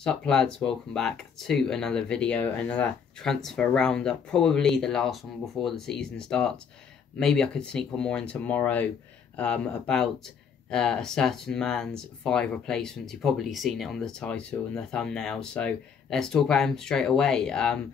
Sup lads, welcome back to another video, another transfer roundup, probably the last one before the season starts. Maybe I could sneak one more in tomorrow um, about uh, a certain man's five replacements. You've probably seen it on the title and the thumbnail, so let's talk about him straight away. Um,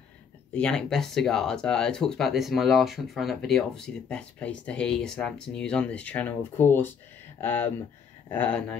Yannick Vestergaard, uh, I talked about this in my last transfer roundup video, obviously the best place to hear your Southampton news on this channel, of course. Um, uh, no,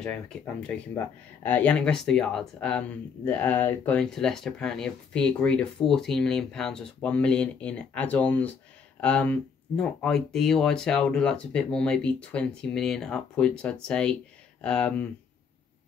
I'm joking, but uh, Yannick Vestergaard um, uh, going to Leicester apparently a fee agreed of £14 million, just £1 million in add ons. Um, not ideal, I'd say. I would have liked a bit more, maybe 20 million upwards, I'd say. Um,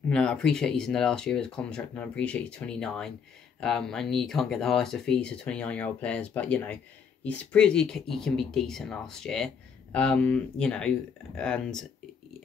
you know, I appreciate he's in the last year of his contract and I appreciate he's 29. Um, and you can't get the highest of fees for 29 year old players, but you know, he's proved he can, he can be decent last year. Um, you know, and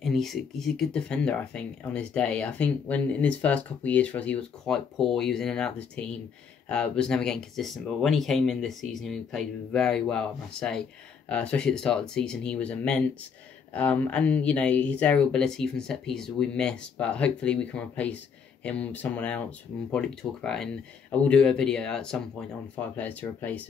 and he's a, he's a good defender. I think on his day. I think when in his first couple of years for us, he was quite poor. He was in and out of the team, uh, was never getting consistent. But when he came in this season, he played very well. I must say, uh, especially at the start of the season, he was immense. Um, and you know his aerial ability from set pieces we missed, but hopefully we can replace him with someone else. We'll probably talk about and I will do a video at some point on five players to replace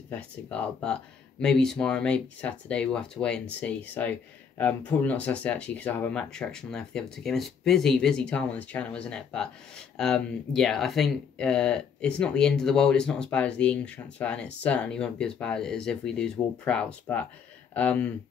Vestergaard, but maybe tomorrow, maybe Saturday. We'll have to wait and see. So um, probably not Saturday actually because I have a match reaction there for the other two games. It's busy, busy time on this channel, isn't it? But um, yeah, I think uh, it's not the end of the world. It's not as bad as the Ings transfer, and it certainly won't be as bad as if we lose Ward Prowse. But um,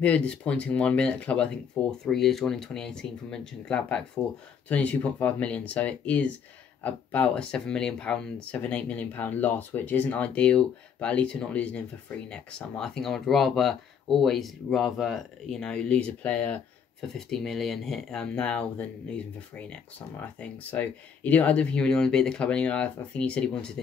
bit of a disappointing one. At club, I think, for three years. Joined in 2018 from Mönchengladbach for 22.5 million. So it is about a seven million pound, seven eight million pound loss, which isn't ideal. But at least we're not losing him for free next summer. I think I would rather always rather you know lose a player for 50 million hit um, now than him for free next summer. I think so. You know, I don't think he really wanted to be at the club anyway. I, I think he said he wanted a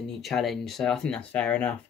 new challenge, so I think that's fair enough.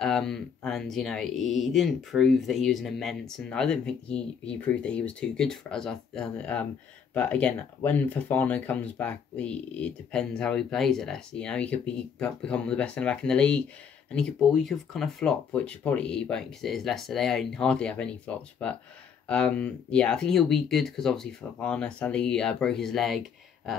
Um, and you know, he didn't prove that he was an immense, and I don't think he, he proved that he was too good for us. I, um, but again, when Fofana comes back, he, it depends how he plays at Leicester. You know, he could be become the best centre back in the league and he could, well, he could kind of flop, which probably he won't because it is Leicester. They hardly have any flops, but um, yeah, I think he'll be good because obviously Fofana sadly uh, broke his leg uh,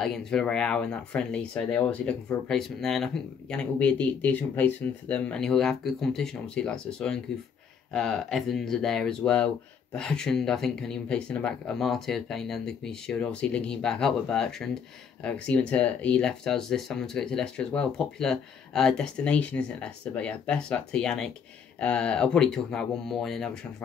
against Villarreal in that friendly, so they're obviously looking for a replacement there. And I think Yannick will be a de- decent replacement for them, and he'll have good competition. Obviously, like so Soyuncu, uh, Evans are there as well. Bertrand, I think, can even play in the back. Amartey is playing then the Community Shield, obviously linking back up with Bertrand because uh, he went to he left us this summer to go to Leicester as well. Popular uh, destination, isn't Leicester? But yeah, best luck to Yannick. Uh, I'll probably talk about one more in another transfer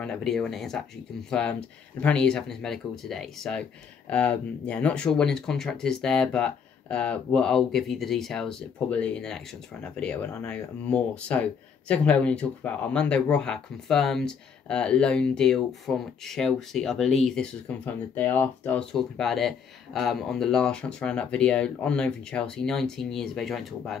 roundup video when it is actually confirmed. And apparently, he's having his medical today. So um, yeah, not sure when his contract is there, but uh, well, I'll give you the details probably in the next transfer roundup video when I know more. So second player we need to talk about Armando Broja confirmed uh, loan deal from Chelsea. I believe this was confirmed the day after I was talking about it um, on the last transfer roundup video. On loan from Chelsea, 19 years of age. I won't talk about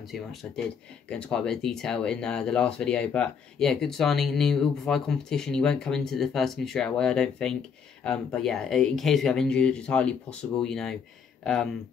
him too much, so I did go into quite a bit of detail in uh, the last video. But yeah, good signing. New will provide competition. He won't come into the first team straight away, I don't think. Um, but yeah, in case we have injuries, it's highly possible, you know. Um,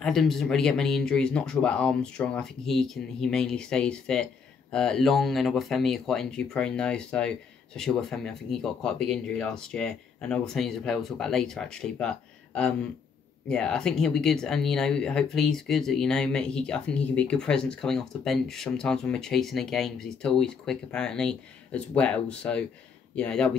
Adams doesn't really get many injuries. Not sure about Armstrong. I think he can. He mainly stays fit. Uh, Long and Obafemi are quite injury prone though, so especially Obafemi, I think he got quite a big injury last year, and Obafemi is a player we'll talk about later actually. But um, yeah, I think he'll be good, and you know, hopefully he's good. You know, he I think he can be a good presence coming off the bench sometimes when we're chasing a game because he's tall, he's quick apparently as well. So you know that'll be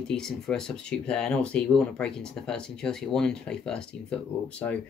decent for a substitute player, and obviously we want to break into the first team. Chelsea want him to play first team football, so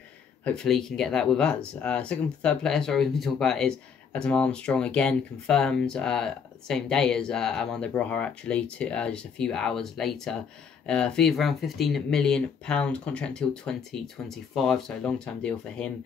hopefully he can get that with us. Uh, second, third player, sorry, we talk about is Adam Armstrong again confirmed uh, same day as uh, Armando actually to uh, just a few hours later. Uh, fee of around 15 million pounds contract until 2025 so long term deal for him.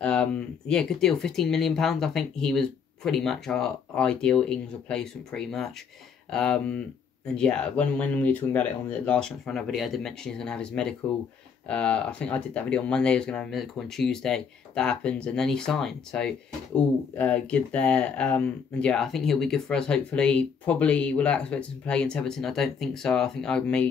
Um, yeah good deal. 15 million pounds I think he was pretty much our ideal Ings replacement pretty much. Um, and yeah when when we were talking about it on the last transfer video I did mention he's going to have his medical uh, I think I did that video on Monday. I was going to have a medical on Tuesday. That happens, and then he signed. So all uh, good there. Um, and yeah, I think he'll be good for us. Hopefully, probably will I expect him to play against Everton? I don't think so. I think I may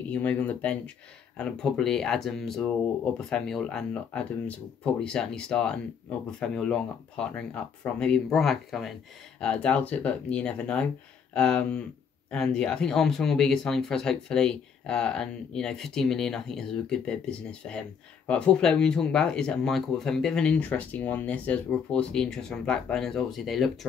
he'll maybe on the bench, and probably Adams or Obafemi and Adams will probably certainly start, and Obafemi or Long partnering up from maybe even Broja could come in. Uh, doubt it, but you never know. Um, and yeah, I think Armstrong will be a good signing for us, hopefully. Uh, and you know, 15 million, I think is a good bit of business for him. Right, fourth player we're talking about is Michael Wortham. A bit of an interesting one. This there's reportedly interest from Blackburn, as obviously they look to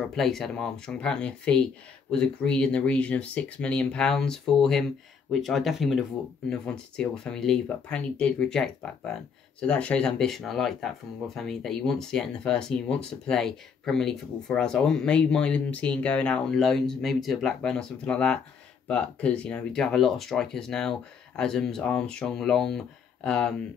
replace Adam Armstrong. Apparently, a fee was agreed in the region of six million pounds for him, which I definitely would have wouldn't have wanted to see Obafemi leave, but apparently did reject Blackburn. So that shows ambition. I like that from Obafemi that he wants to get in the first team, he wants to play Premier League football for us. I wouldn't maybe mind him seeing going out on loans, maybe to a Blackburn or something like that. But because you know we do have a lot of strikers now, Adams, Armstrong, Long, um,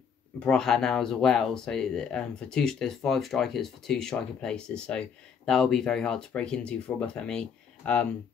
Broja now as well. So um, for two, there's five strikers for two striker places. So that will be very hard to break into for Obafemi. Um,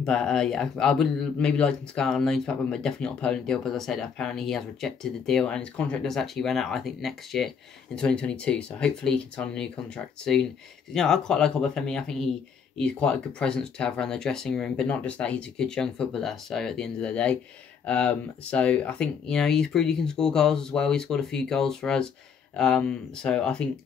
but uh, yeah, I would maybe like him to go on loan to Blackburn, but definitely not a permanent deal. But as I said, apparently he has rejected the deal, and his contract does actually run out. I think next year in twenty twenty two. So hopefully he can sign a new contract soon. You know, I quite like Obafemi. I think he he's quite a good presence to have around the dressing room. But not just that, he's a good young footballer. So at the end of the day, um, so I think you know he's proved he can score goals as well. He scored a few goals for us. Um, so I think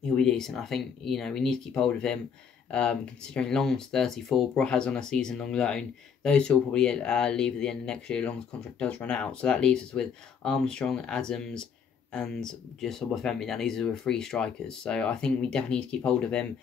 he'll be decent. I think you know we need to keep hold of him. Um, considering Long's 34, Broja's on a season long loan. Those two will probably uh, leave at the end of next year. Long's contract does run out. So that leaves us with Armstrong, Adams, and just Obafemi. That leaves us with three strikers. So I think we definitely need to keep hold of him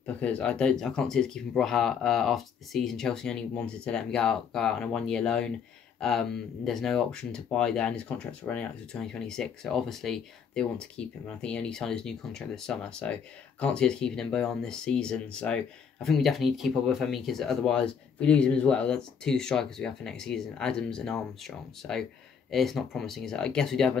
because I don't, I can't see us keeping Broja uh, after the season. Chelsea only wanted to let him go out, go out on a one year loan. Um, there's no option to buy there, and his contract's running out until 2026. So obviously they want to keep him. And I think he only signed his new contract this summer, so I can't see us keeping him beyond this season. So I think we definitely need to keep up with him because otherwise, if we lose him as well, that's two strikers we have for next season: Adams and Armstrong. So it's not promising, is it? I guess we do have a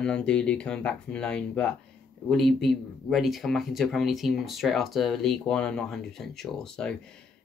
N'Lundulu coming back from loan, but will he be ready to come back into a Premier League team straight after League One? I'm not 100% sure. So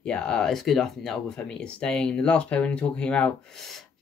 yeah, uh, it's good. I think that Obafemi is staying. The last player we're talking about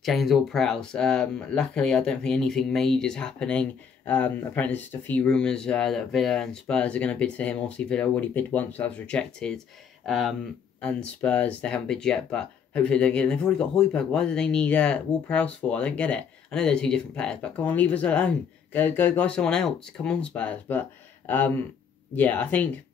James Ward-Prowse. Um, luckily, I don't think anything major is happening. Um, apparently, there's just a few rumours uh, that Villa and Spurs are going to bid for him. Obviously, Villa already bid once, so that was rejected. Um, and Spurs, they haven't bid yet, but hopefully they don't get. They've already got Højbjerg. Why do they need uh, Ward-Prowse for? I don't get it. I know they're two different players, but come on, leave us alone. Go, go, guy, someone else. Come on, Spurs. But um, yeah, I think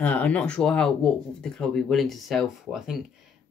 uh, I'm not sure how what the club will be willing to sell for. I think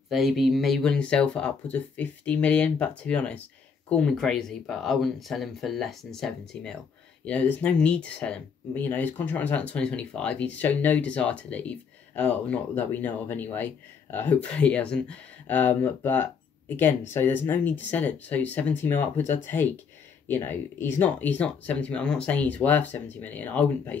they'd be maybe willing to sell for upwards of 50 million. But to be honest, call me crazy, but I wouldn't sell him for less than 70 mil. You know, there's no need to sell him. You know, his contract runs out in 2025. He's shown no desire to leave. Oh, not that we know of anyway. Uh, hopefully he hasn't. Um, but again, so there's no need to sell him. So 70 mil upwards I'd take. You know, he's not he's not 70 million. I'm not saying he's worth 70 million. I wouldn't pay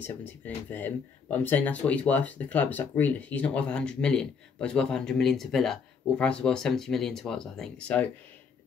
70 million for him. But I'm saying that's what he's worth to the club. It's like really, he's not worth 100 million, but he's worth 100 million to Villa. Ward-Prowse is worth 70 million to us, I think. So,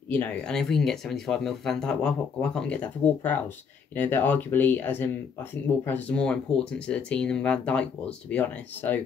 you know, and if we can get 75 mil for Van Dijk, why, why can't we get that for Ward-Prowse? You know, they're arguably, as in, I think Ward-Prowse is more important to the team than Van Dijk was, to be honest. So,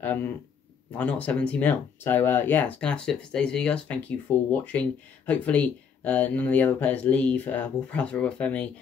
um, why not 70 mil? So, uh, yeah, it's going to have to do it for today's video, guys. Thank you for watching. Hopefully, uh, none of the other players leave, uh, Ward-Prowse Obafemi.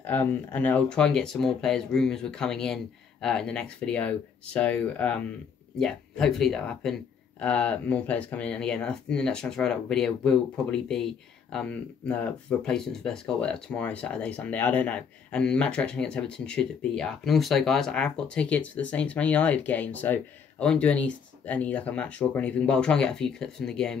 Um, and I'll try and get some more players. Rumours were coming in uh, in the next video. So, um, yeah, hopefully that'll happen uh, more players coming in. And again, I think the next transfer out video will probably be um, the replacements for Scott whether tomorrow, Saturday, Sunday. I don't know. And match reaction against Everton should be up. And also, guys, I have got tickets for the Saints Man United game, so I won't do any any like a match log or anything. But I'll try and get a few clips from the game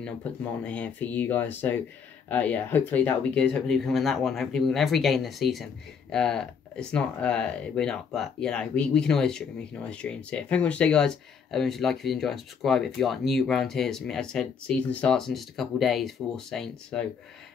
and I'll put them on here for you guys. So. Uh, yeah, hopefully that'll be good. Hopefully we can win that one. Hopefully we win every game this season. Uh, it's not uh we're not but you know we, we can always dream we can always dream so yeah, thank you much today guys um, if you like if you enjoy and subscribe if you are new around here as I said season starts in just a couple days for Saints so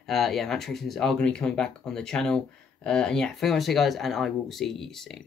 uh yeah match are going to be coming back on the channel uh and yeah thank you much guys and I will see you soon